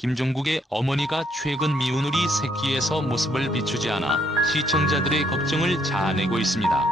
김종국의 어머니가 최근 미운 우리 새끼에서 모습을 비추지 않아 시청자들의 걱정을 자아내고 있습니다.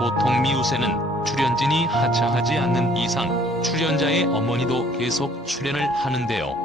보통 미우새는 출연진이 하차하지 않는 이상 출연자의 어머니도 계속 출연을 하는데요.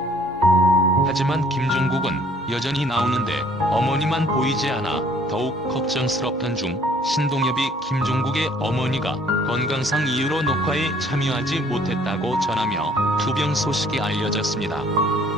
하지만 김종국은 여전히 나오는데 어머니만 보이지 않아 더욱 걱정스럽던 중 신동엽이 김종국의 어머니가 건강상 이유로 녹화에 참여하지 못했다고 전하며 투병 소식이 알려졌습니다.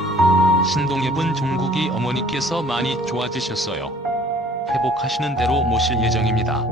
신동엽은 종국이 어머니께서 많이 좋아지셨어요. 회복하시는 대로 모실 예정입니다.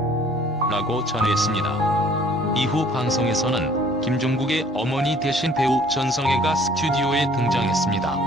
라고 전했습니다. 이후 방송에서는 김종국의 어머니 대신 배우 전성애가 스튜디오에 등장했습니다.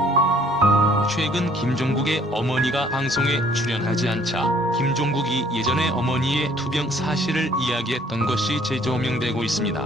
최근 김종국의 어머니가 방송에 출연하지 않자 김종국이 예전에 어머니의 투병 사실을 이야기했던 것이 재조명되고 있습니다.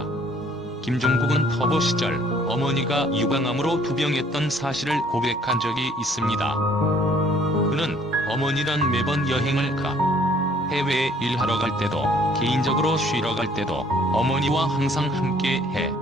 김종국은 터보 시절 어머니가 유방암으로 투병했던 사실을 고백한 적이 있습니다. 그는 어머니랑 매번 여행을 가 해외에 일하러 갈 때도 개인적으로 쉬러 갈 때도 어머니와 항상 함께 해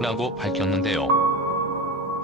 라고 밝혔는데요.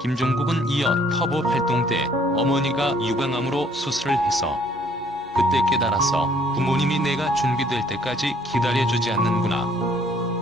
김종국은 이어 터보 활동 때 어머니가 유방암으로 수술을 해서 그때 깨달아서 부모님이 내가 준비될 때까지 기다려주지 않는구나.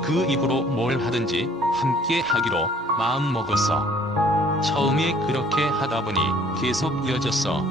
그 입으로 뭘 하든지 함께 하기로 마음 먹었어. 처음에 그렇게 하다 보니 계속 이어졌어.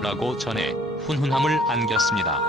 라고 전해 훈훈함을 안겼습니다.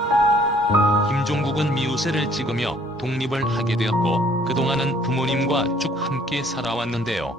김종국은 미우새를 찍으며 독립을 하게 되었고 그동안은 부모님과 쭉 함께 살아왔는데요.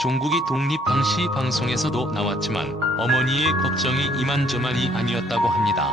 종국이 독립 당시 방송에서도 나왔지만 어머니의 걱정이 이만저만이 아니었다고 합니다.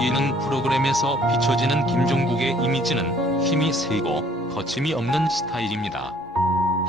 예능 프로그램에서 비춰지는 김종국의 이미지는 힘이 세고 거침이 없는 스타일입니다.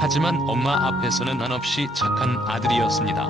하지만 엄마 앞에서는 한없이 착한 아들이었습니다.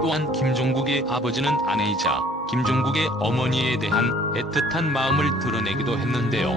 또한 김종국의 아버지는 아내이자 김종국의 어머니에 대한 애틋한 마음을 드러내기도 했는데요.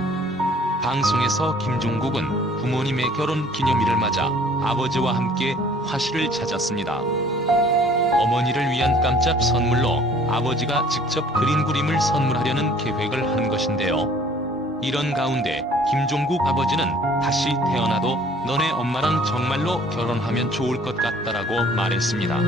방송에서 김종국은 부모님의 결혼 기념일을 맞아 아버지와 함께 화실을 찾았습니다. 어머니를 위한 깜짝 선물로 아버지가 직접 그린 그림을 선물하려는 계획을 한 것인데요. 이런 가운데 김종국 아버지는 다시 태어나도 너네 엄마랑 정말로 결혼하면 좋을 것 같다라고 말했습니다.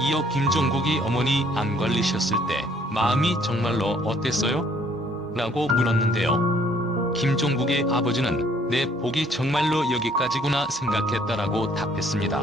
이어 김종국이 어머니 안 걸리셨을 때 마음이 정말로 어땠어요? 라고 물었는데요. 김종국의 아버지는 내 복이 정말로 여기까지구나 생각했다라고 답했습니다.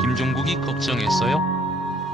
김종국이 걱정했어요?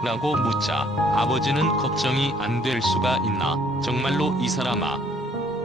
라고 묻자 아버지는 걱정이 안 될 수가 있나 정말로 이 사람아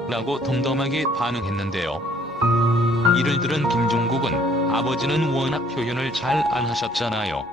라고 덤덤하게 반응했는데요. 이를 들은 김종국은 아버지는 워낙 표현을 잘 안 하셨잖아요.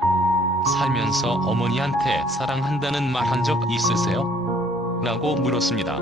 살면서 어머니한테 사랑한다는 말 한 적 있으세요? 라고 물었습니다.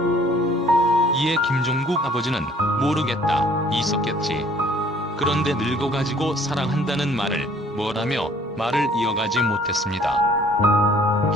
이에 김종국 아버지는 모르겠다, 있었겠지. 그런데 늙어가지고 사랑한다는 말을 뭐라며 말을 이어가지 못했습니다.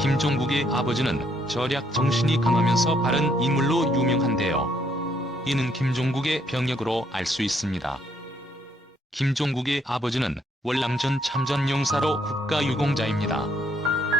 김종국의 아버지는 절약 정신이 강하면서 바른 인물로 유명한데요. 이는 김종국의 병역으로 알 수 있습니다. 김종국의 아버지는 월남전 참전 용사로 국가유공자입니다.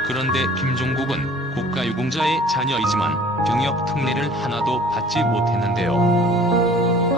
그런데 김종국은 국가유공자의 자녀이지만 병역 특례를 하나도 받지 못했는데요.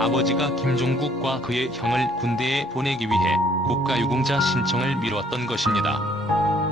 아버지가 김종국과 그의 형을 군대에 보내기 위해 국가유공자 신청을 미뤘던 것입니다.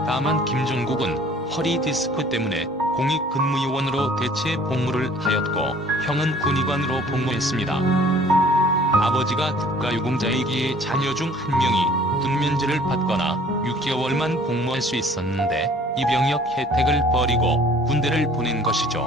다만 김종국은 허리 디스크 때문에 공익근무요원으로 대체 복무를 하였고 형은 군의관으로 복무했습니다. 아버지가 국가유공자이기에 자녀 중 한 명이 군면제를 받거나 6개월만 복무할 수 있었는데 이 병역 혜택을 버리고 군대를 보낸 것이죠.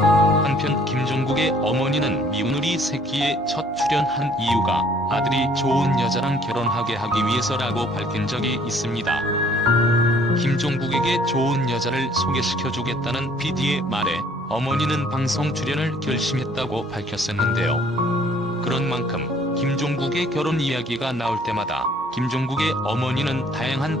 한편 김종국의 어머니는 미운우리 새끼에 첫 출연한 이유가 아들이 좋은 여자랑 결혼하게 하기 위해서라고 밝힌 적이 있습니다. 김종국에게 좋은 여자를 소개시켜주겠다는 PD의 말에 어머니는 방송 출연을 결심했다고 밝혔었는데요. 그런 만큼 김종국의 결혼 이야기가 나올 때마다 김종국의 어머니는 다양한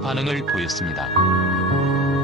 반응을 보였습니다.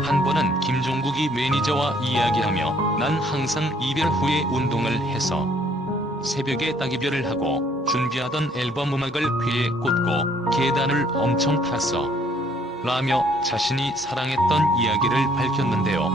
한 번은 김종국이 매니저와 이야기하며 난 항상 이별 후에 운동을 해서 새벽에 따기별을 하고 준비하던 앨범 음악을 귀에 꽂고 계단을 엄청 탔어 라며 자신이 사랑했던 이야기를 밝혔는데요.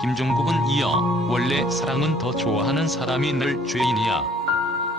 김종국은 이어 원래 사랑은 더 좋아하는 사람이 늘 죄인이야.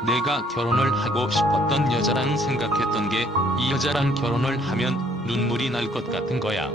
내가 결혼을 하고 싶었던 여자랑 생각했던 게 이 여자랑 결혼을 하면 눈물이 날 것 같은 거야.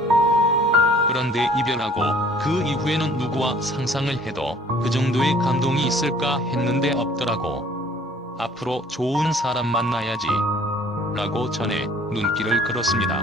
그런데 이별하고 그 이후에는 누구와 상상을 해도 그 정도의 감동이 있을까 했는데 없더라고. 앞으로 좋은 사람 만나야지. 라고 전해 눈길을 끌었습니다.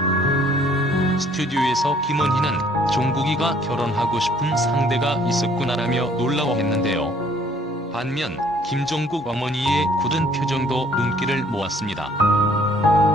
스튜디오에서 김원희는 종국이가 결혼하고 싶은 상대가 있었구나라며 놀라워했는데요. 반면 김종국 어머니의 굳은 표정도 눈길을 모았습니다.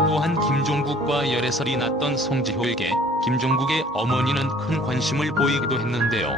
또한 김종국과 열애설이 났던 송지효에게 김종국의 어머니는 큰 관심을 보이기도 했는데요.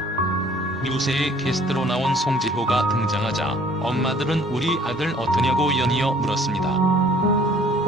뮤세의 게스트로 나온 송지효가 등장하자 엄마들은 우리 아들 어떠냐고 연이어 물었습니다.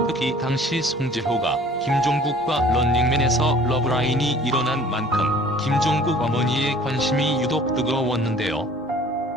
특히 당시 송지효가 김종국과 런닝맨에서 러브라인이 일어난 만큼 김종국 어머니의 관심이 유독 뜨거웠는데요.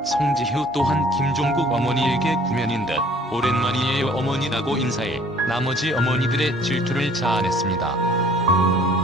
송지효 또한 김종국 어머니에게 구면인 듯 오랜만이에요 어머니라고 인사해 나머지 어머니들의 질투를 자아냈습니다.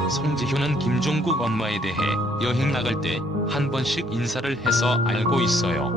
송지효는 김종국 엄마에 대해 여행 나갈 때 한 번씩 인사를 해서 알고 있어요.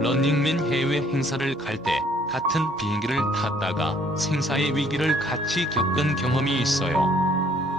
런닝맨 해외 행사를 갈때 같은 비행기를 탔다가 생사의 위기를 같이 겪은 경험이 있어요.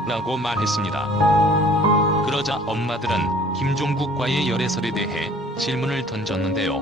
라고 말했습니다. 그러자 엄마들은 김종국과의 열애설에 대해 질문을 던졌는데요.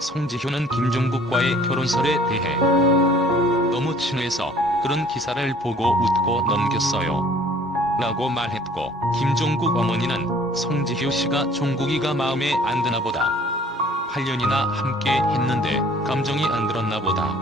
송지효는 김종국과의 결혼설에 대해 너무 친해서 그런 기사를 보고 웃고 넘겼어요. 라고 말했고 김종국 어머니는 송지효 씨가 종국이가 마음에 안 드나 보다. 8년이나 함께 했는데 감정이 안 들었나 보다.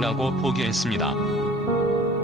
라고 포기했습니다.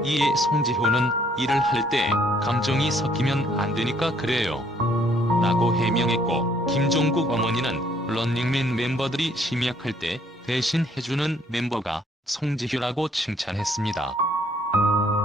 이에 송지효는 일을 할 때 감정이 섞이면 안 되니까 그래요. 라고 해명했고 김종국 어머니는 런닝맨 멤버들이 심약할 때 대신 해주는 멤버가 송지효라고 칭찬했습니다.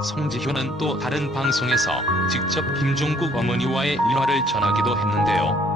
송지효는 또 다른 방송에서 직접 김종국 어머니와의 일화를 전하기도 했는데요.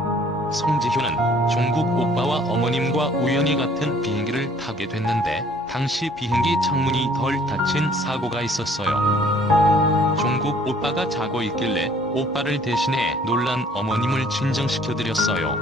송지효는 종국 오빠와 어머님과 우연히 같은 비행기를 타게 됐는데 당시 비행기 창문이 덜 닫힌 사고가 있었어요. 종국 오빠가 자고 있길래 오빠를 대신해 놀란 어머님을 진정시켜드렸어요.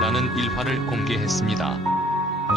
라는 일화를 공개했습니다.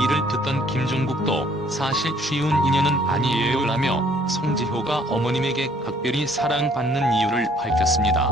이를 듣던 김종국도 사실 쉬운 인연은 아니에요 라며 송지효가 어머님에게 각별히 사랑받는 이유를 밝혔습니다.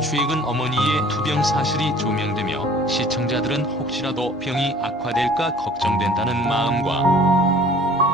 최근 어머니의 투병 사실이 조명되며 시청자들은 혹시라도 병이 악화될까 걱정된다는 마음과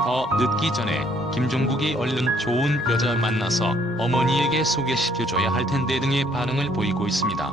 더 늦기 전에 김종국이 얼른 좋은 여자 만나서 어머니에게 소개시켜줘야 할 텐데 등의 반응을 보이고 있습니다.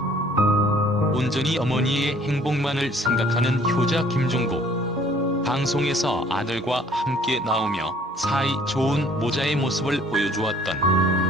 온전히 어머니의 행복만을 생각하는 효자 김종국. 방송에서 아들과 함께 나오며 사이 좋은 모자의 모습을 보여주었던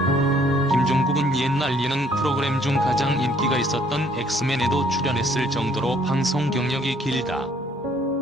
김종국은 옛날 예능 프로그램 중 가장 인기가 있었던 엑스맨에도 출연했을 정도로 방송 경력이 길다.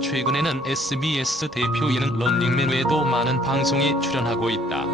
최근에는 SBS 대표 예능 런닝맨 외에도 많은 방송에 출연하고 있다.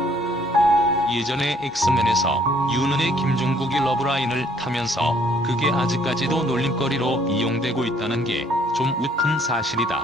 예전에 엑스맨에서 유는의 김종국이 러브라인을 타면서 그게 아직까지도 놀림거리로 이용되고 있다는 게 좀 웃픈 사실이다.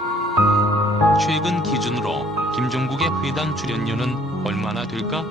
최근 기준으로 김종국의 회당 출연료는 얼마나 될까?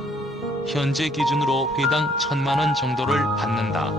현재 기준으로 회당 천만원 정도를 받는다.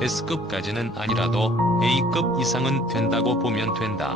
S급까지는 아니라도 A급 이상은 된다고 보면 된다.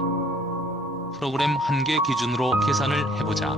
프로그램 한 개 기준으로 계산을 해보자.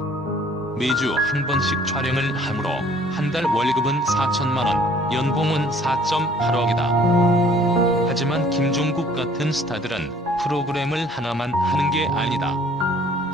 매주 한 번씩 촬영을 하므로 한 달 월급은 4천만원, 연봉은 4.8억이다. 하지만 김종국 같은 스타들은 프로그램을 하나만 하는 게 아니다.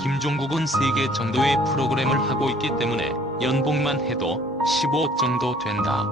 김종국은 3개 정도의 프로그램을 하고 있기 때문에 연봉만 해도 15억 정도 된다.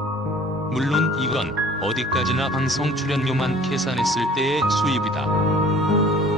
물론 이건 어디까지나 방송 출연료만 계산했을 때의 수입이다.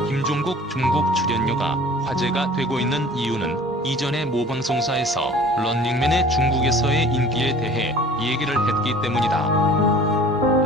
김종국 중국 출연료가 화제가 되고 있는 이유는 이전에 모 방송사에서 런닝맨의 중국에서의 인기에 대해 얘기를 했기 때문이다.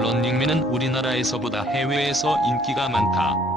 런닝맨은 우리나라에서보다 해외에서 인기가 많다.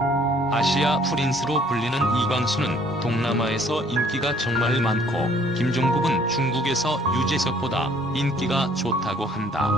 아시아 프린스로 불리는 이광수는 동남아에서 인기가 정말 많고 김종국은 중국에서 유재석보다 인기가 좋다고 한다.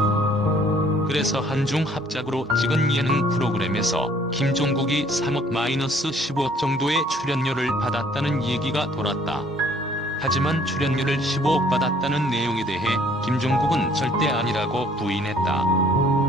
그래서 한중 합작으로 찍은 예능 프로그램에서 김종국이 3억 마이너스 15억 정도의 출연료를 받았다는 얘기가 돌았다. 하지만 출연료를 15억 받았다는 내용에 대해 김종국은 절대 아니라고 부인했다.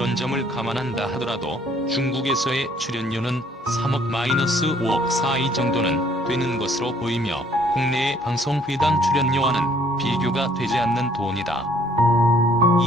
그런 점을 감안한다 하더라도 중국에서의 출연료는 3억 마이너스 5억 사이 정도는 되는 것으로 보이며 국내의 방송 회당 출연료와는 비교가 되지 않는 돈이다.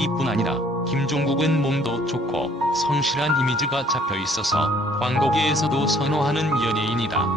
이뿐 아니라 김종국은 몸도 좋고 성실한 이미지가 잡혀 있어서 광고계에서도 선호하는 연예인이다.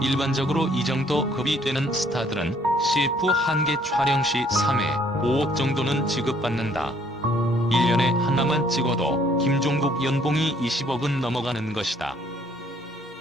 일반적으로 이 정도 급이 되는 스타들은 CF 한 개 촬영 시 3회 5억 정도는 지급받는다. 1년에 하나만 찍어도 김종국 연봉이 20억은 넘어가는 것이다.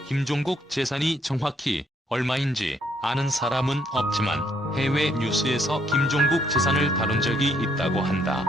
김종국 재산이 정확히 얼마인지 아는 사람은 없지만 해외 뉴스에서 김종국 재산을 다룬 적이 있다고 한다.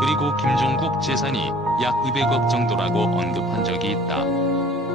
그리고 김종국 재산이 약 200억 정도라고 언급한 적이 있다.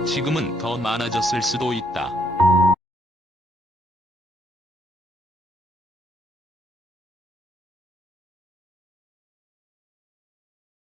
지금은 더 많아졌을 수도 있다.